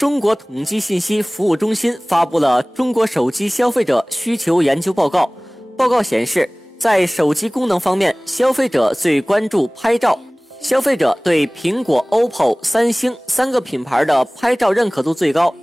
中国统计信息服务中心发布了《中国手机消费者需求研究报告》。报告显示，在手机功能方面，消费者最关注拍照。消费者对苹果、OPPO、三星三个品牌的拍照认可度最高，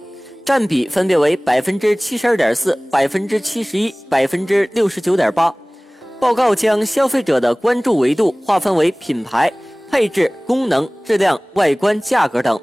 占比分别为百分之七十二点四、百分之七十一、百分之六十九点八。报告将消费者的关注维度划分为品牌、配置、功能、质量、外观、价格等。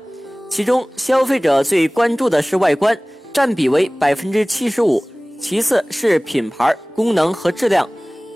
其中，消费者最关注的是外观，占比为百分之七十五；其次是品牌、功能和质量，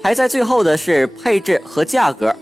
排在最后的是配置和价格。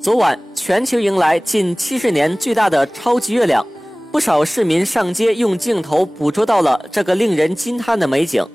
昨晚，全球迎来近七十年最大的超级月亮，不少市民上街用镜头捕捉到了这个令人惊叹的美景。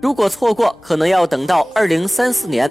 如果错过，可能要等到二零三四年。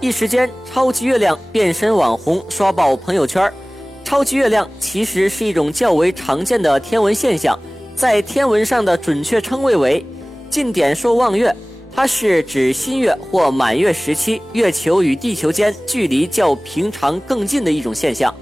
一时间，超级月亮变身网红，刷爆朋友圈。超级月亮其实是一种较为常见的天文现象，在天文上的准确称谓为近点朔望月，它是指新月或满月时期月球与地球间距离较平常更近的一种现象。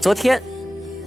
昨天，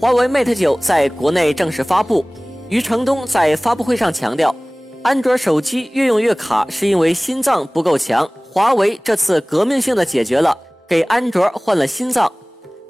华为 Mate 九在国内正式发布。余承东在发布会上强调，安卓手机越用越卡，是因为心脏不够强。华为这次革命性的解决了。给安卓换了心脏，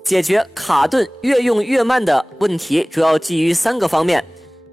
解决卡顿越用越慢的问题，主要基于三个方面：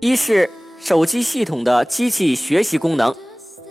一是手机系统的机器学习功能，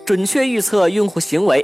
准确预测用户行为；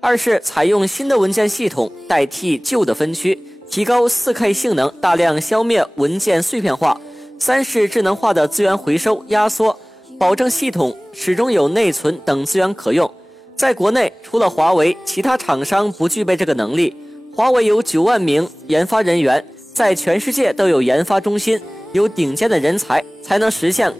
二是采用新的文件系统代替旧的分区，提高 4K 性能，大量消灭文件碎片化；三是智能化的资源回收压缩，保证系统始终有内存等资源可用。在国内，除了华为，其他厂商不具备这个能力。华为有九万名研发人员，在全世界都有研发中心，有顶尖的人才，才能实现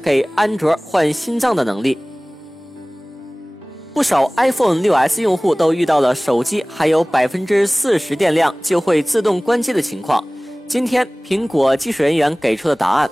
给安卓换心脏的能力。不少 iPhone 6s 用户都遇到了手机还有百分之四十电量就会自动关机的情况。今天，苹果技术人员给出的答案。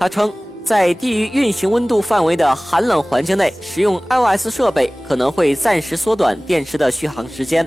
他称，在低于运行温度范围的寒冷环境内，使用 iOS 设备可能会暂时缩短电池的续航时间。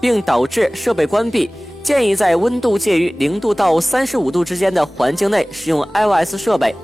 并导致设备关闭。建议在温度介于零度到三十五度之间的环境内使用 iOS 设备。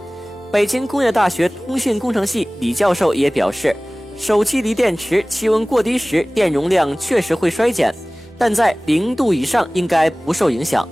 北京工业大学通信工程系李教授也表示，手机锂电池气温过低时，电容量确实会衰减，但在零度以上应该不受影响。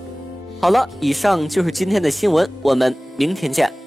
好了，以上就是今天的新闻，我们明天见。